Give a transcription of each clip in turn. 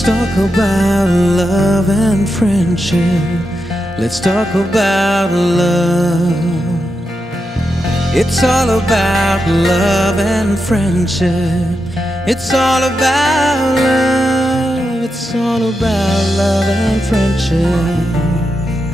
Let's talk about love and friendship. Let's talk about love. It's all about love and friendship. It's all about love. It's all about love and friendship.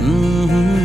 Mm-hmm.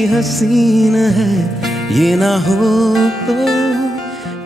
ही हसीन है, ये ना हो तो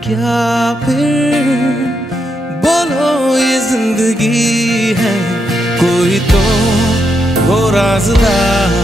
क्या फिर? बोलो, ये ज़िंदगी है, कोई तो हो राजदार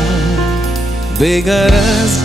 बेगरज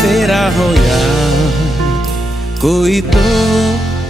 तेरा हो या? कोई तो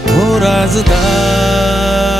हो राजदार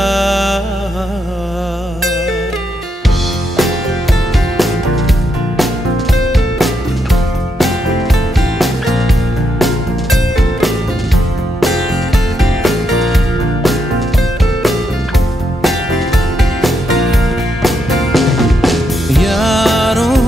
यारों,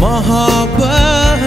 मोहब्बत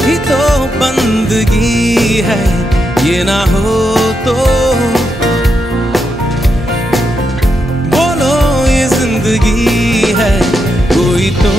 ही तो बंदगी है, ये ना हो तो। बोलो, ये ज़िंदगी है, कोई तो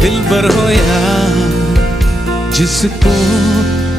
दिल भर हो या जिसको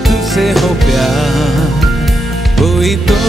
तुमसे हो प्यार, कोई तो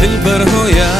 दिल भर हो या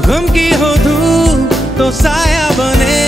गम की हो धूप तो साया बने,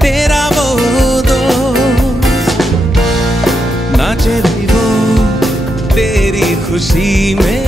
तेरा वो दो नाचे भी वो तेरी खुशी में।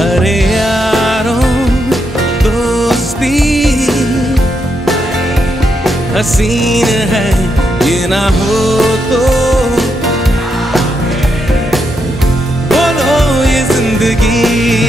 अरे दोस्ती, हसीन है, ये ना हो तो। बोलो, ये ज़िंदगी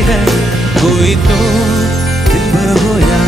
है। कोई तो दिल भर होया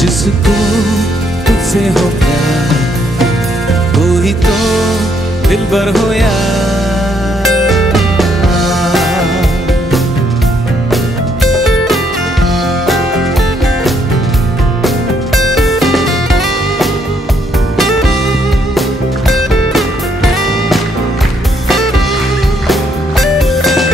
जिसको तुझसे हो प्यार कोई तो दिल भर हो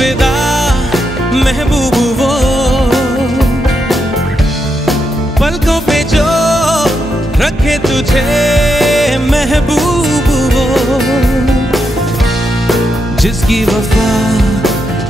फिदा महबूब वो। पलकों पे जो रखे तुझे महबूब वो। जिसकी वफा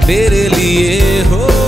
तेरे लिए हो।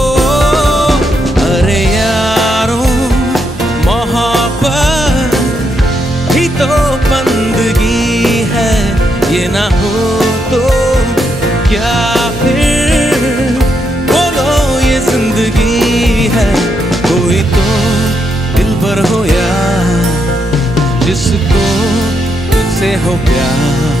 तुझसे हो प्यार।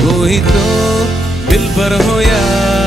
कोई तो दिल पर हो या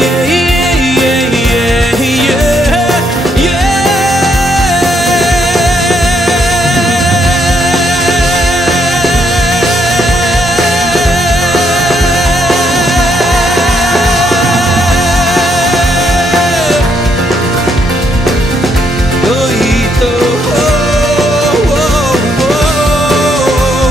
yeah, yeah.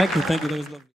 Thank you, thank you. That was lovely.